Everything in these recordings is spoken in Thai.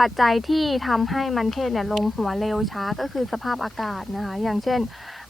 ปัจจัยที่ทำให้มันเทศเนี่ยลงหัวเร็วช้าก็คือสภาพอากาศนะคะ อย่างเช่น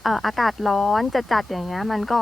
อออากาศร้อนจะจัดอย่างเงี้ยมันก็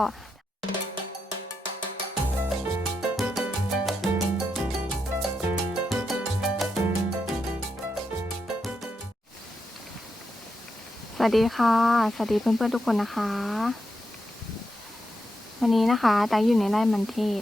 สวัสดีค่ะ สวัสดีเพื่อนๆทุกคนนะคะ วันนี้นะคะแต่อยู่ในไร่มันเทศ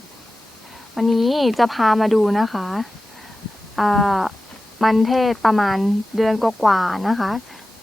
วันนี้จะพามาดูนะคะอ่อ มันเทศประมาณเดือนกว่าๆนะคะ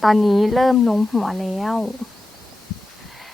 ตอนนี้เริ่มลงหัวแล้ว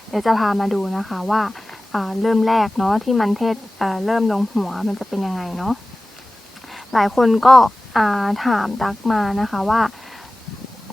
เดี๋ยวจะพามาดูนะคะว่าเริ่มแรกเนาะที่มันเทศเเริ่มลงหัวมันจะเป็นยังไงเนาะหลายคนก็ถามตักมานะคะว่า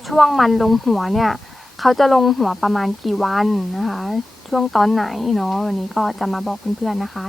ช่วงมันลงหัวเนี่ยเขาจะลงหัวประมาณกี่วันนะคะ ช่วงตอนไหนเนาะวันนี้ก็จะมาบอกเพื่อนๆนะคะ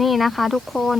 นี่นะคะทุกคน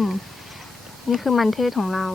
นี่คือมันเทศของเรา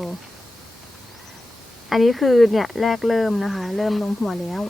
อันนี้คือเนี่ยแรกเริ่มนะคะ เริ่มลงหัวแล้ว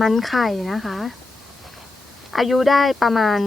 มันไข่นะคะ อายุได้ประมาณ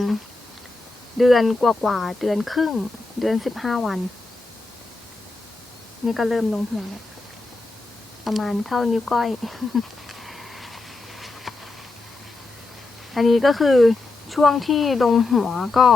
เดือนกว่าๆเดือนครึ่ง เดือนสิบห้าวัน นี่ก็เริ่มลงหัวแล้วประมาณเท่านิ้วก้อย อันนี้ก็คือช่วงที่ลงหัวก็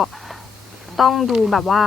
ต้องดูแบบว่า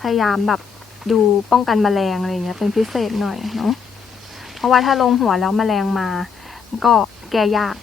พยายามแบบดูป้องกันแมลงอะไรเงี้ยเป็นพิเศษหน่อยเนาะ ราะว่าถ้าลงหัวแล้วแมลงมา ก็แก้ยาก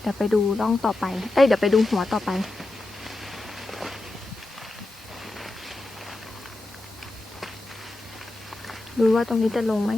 เดี๋ยวไปดูร่องต่อไป เอ้ยเดี๋ยวไปดูหัวต่อไป ดูว่าตรงนี้จะลงไหม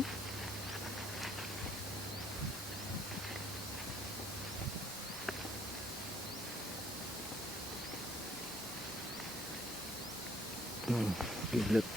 อืมอยู่ลึกอ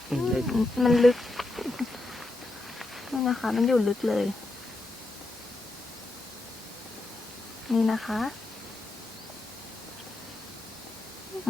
ื มันลึกนี่นะคะ มันอยู่ลึกเลย นี่นะคะ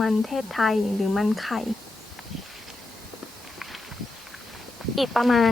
มันเทศไทยหรือมันไข่ อีกประมาณ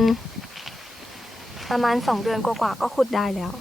ประมาณสองเดือนกว่าๆก็ขุดได้แล้ว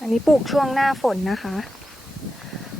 อันนี้ปลูกช่วงหน้าฝนนะคะ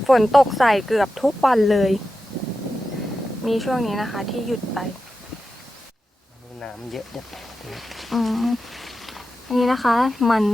ฝนตกใส่เกือบทุกวันเลย มีช่วงนี้นะคะ ที่หยุดไปน้ำเยอะจัดอืมอันนี้นะคะ มัน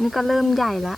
นี่ก็เริ่มใหญ่ละ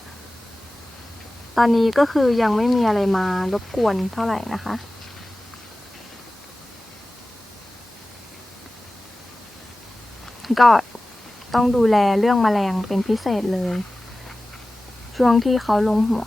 ตอนนี้ก็คือยังไม่มีอะไรมารบกวนเท่าไหร่นะคะ ก็ต้องดูแลเรื่องแมลงเป็นพิเศษเลย ช่วงที่เขาลงหัว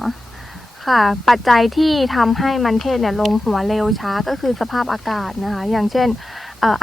ค่ะ ปัจจัยที่ทำให้มันเทศเนี่ยลงหัวเร็วช้าก็คือสภาพอากาศนะคะ อย่างเช่น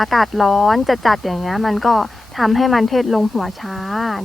อากาศร้อนจะจัดอย่างเงี้ย มันก็ทำให้มันเทศลงหัวช้า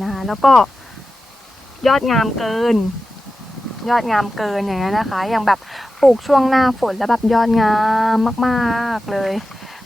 นะคะ แล้วก็ยอดงามเกิน ยอดงามเกินอย่างเงี้ยนะคะ อย่างแบบปลูกช่วงหน้าฝนแล้วแบบยอดงามมาก ๆเลย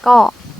ก็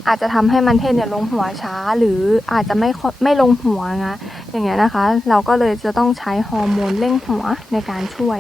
อาจจะทำให้มันเทศเนี่ยลงหัวช้าหรืออาจจะไม่ไม่ลงหัวนะอย่างเงี้ยนะคะ เราก็เลยจะต้องใช้ฮอร์โมนเร่งหัวในการช่วย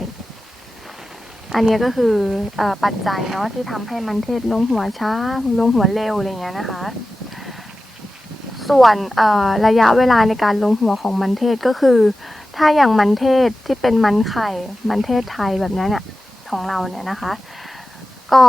อันนี้ก็คืออปัจจัยเนาะที่ทำให้มันเทศลงหัวช้า ลงหัวเร็วอะไรเงี้ยนะคะ ส่วนระยะเวลาในการลงหัวของมันเทศก็คือ ถ้าอย่างมันเทศที่เป็นมันไข่มันเทศไทยแบบนี้เนี่ยของเราเนี่ยนะคะ ก็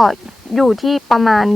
อยู่ที่ประมาณ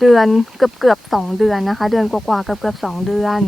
เดือนเกือบเกือบสองเดือนนะคะ เดือนกว่าๆเกือบเกือบสองเดือน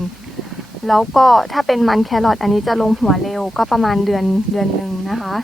แล้วก็ถ้าเป็นมันแครอทอันนี้จะลงหัวเร็วก็ประมาณเดือนเดือนหนึ่งนะคะ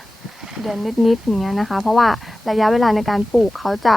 เดือนนิดๆอย่างเงี้ยนะคะ เพราะว่าระยะเวลาในการปลูกเขาจะ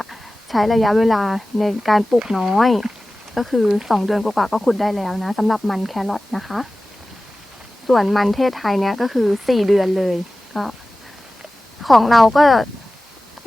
ใช้ระยะเวลาในการปลูกน้อย ก็คือ 2 เดือนกว่าๆก็ขุดได้แล้วนะสำหรับมันแครอทนะคะ ส่วนมันเทศไทยเนี้ยก็คือ 4 เดือนเลยก็ของเราก็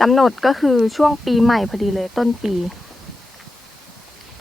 กำหนดก็คือช่วงปีใหม่พอดีเลยต้นปี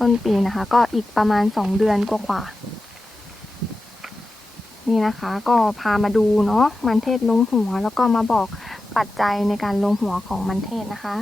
ต้นปีนะคะ ก็อีกประมาณ2เดือนกว่าๆนี่นะคะ ก็พามาดูเนาะมันเทศลงหัว แล้วก็มาบอกปัจจัยในการลงหัวของมันเทศนะคะ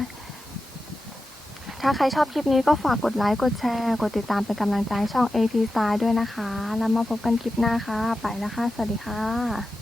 ถ้าใครชอบคลิปนี้ก็ฝากกดไลค์กดแชร์กดติดตามเป็นกำลังใจช่อง AP Style ด้วยนะคะ แล้วมาพบกันคลิปหน้าค่ะ ไปแล้วค่ะ สวัสดีค่ะ